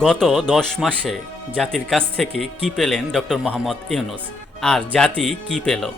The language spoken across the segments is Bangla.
গত দশ মাসে জাতির কাছ থেকে কি পেলেন ডক্টর মোহাম্মদ ইউনুস? আর জাতি কি পেল?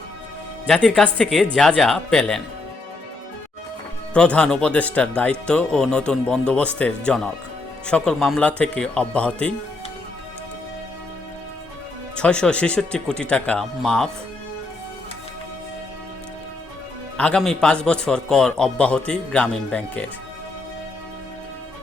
জাতির কাছ থেকে যা যা পেলেন। প্রধান উপদেষ্টার দায়িত্ব ও নতুন বন্দোবস্তের জনক। সকল মামলা থেকে অব্যাহতি। ছয়শো ছেষট্টি কোটি টাকা মাফ। আগামী পাঁচ বছর কর অব্যাহতি গ্রামীণ ব্যাংকের।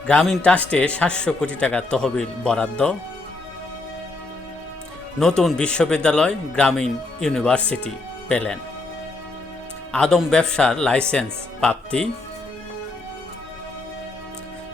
গ্রামীণ ট্রাস্টে সাতশো কোটি টাকা তহবিল বরাদ্দ। নতুন বিশ্ববিদ্যালয় গ্রামীণ ইউনিভার্সিটি পেলেন। আদম ব্যবসার লাইসেন্স প্রাপ্তি।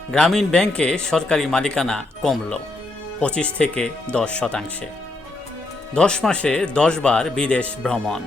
গ্রামীণ ব্যাংকে সরকারি মালিকানা কমল, পঁচিশ থেকে দশ শতাংশে। দশ মাসে দশবার বিদেশ ভ্রমণ।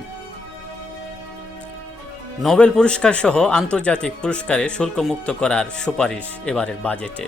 নোবেল পুরস্কার সহ আন্তর্জাতিক পুরস্কারে শুল্কমুক্ত করার সুপারিশ এবারের বাজেটে।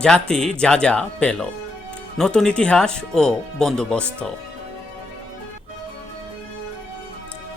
জাতি যা যা পেল। নতুন ইতিহাস ও বন্দোবস্ত।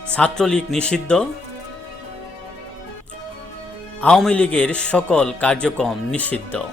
ছাত্রলীগ নিষিদ্ধ। আওয়ামী লীগের সকল কার্যক্রম নিষিদ্ধ।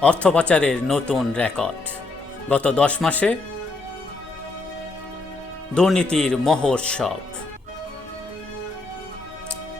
অর্থ পাচারের নতুন রেকর্ড। গত দশ মাসে দুর্নীতির মহোৎসব।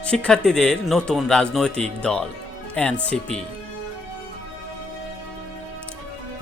শিক্ষার্থীদের নতুন রাজনৈতিক দল, এনসিপি।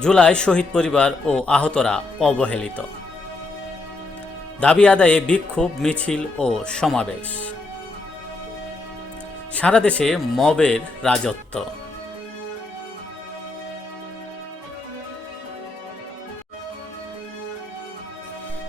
জুলাই শহীদ পরিবার ও আহতরা অবহেলিত। দাবি আদায়ে বিক্ষোভ, মিছিল ও সমাবেশ। সারা দেশে মবের রাজত্ব।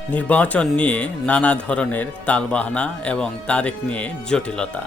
নির্বাচন নিয়ে নানা ধরনের তালবাহানা এবং তারিখ নিয়ে জটিলতা।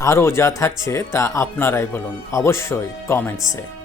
আরও যা থাকছে তা আপনারাই বলুন, অবশ্যই কমেন্টসে।